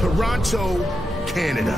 Toronto, Canada.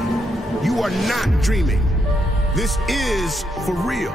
You are not dreaming. This is for real.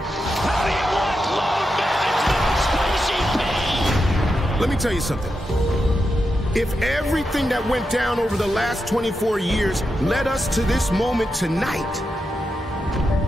Let me tell you something. If everything that went down over the last 24 years led us to this moment tonight,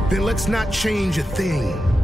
then let's not change a thing.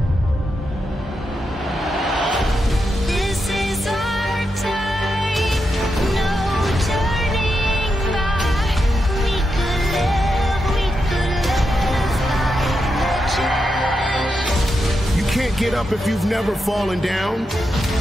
Get up if you've never fallen down.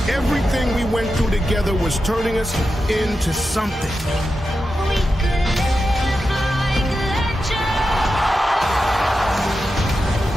Everything we went through together was turning us into something.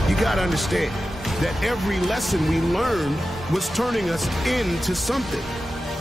You gotta understand that every lesson we learned was turning us into something.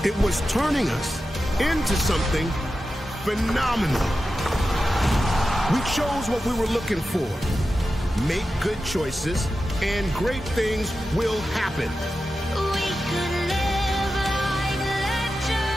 It was turning us into something phenomenal. We chose what we were looking for. Make good choices, and great things will happen. We could live like legends.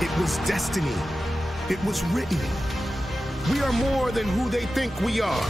It was destiny. It was written. We are more than who they think we are.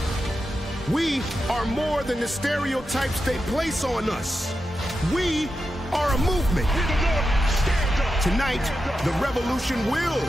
We are more than the stereotypes they place on us. We are a movement. Tonight, the revolution will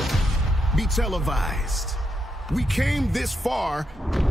be televised. We came this far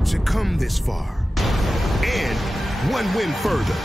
to come this far. And one win further.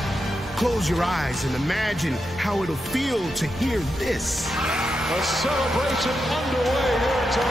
Close your eyes and imagine how it'll feel to hear this. A celebration underway here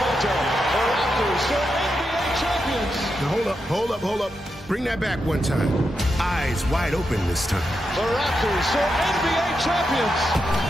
Now hold up, hold up, hold up. Bring that back one time. Eyes wide open this time. The Raptors are NBA champions.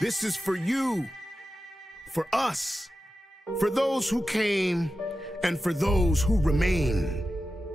This is for you, for us, for those who came, and for those who remain.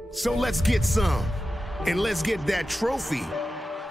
So let's get some, and let's get that trophy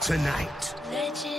tonight. Legends.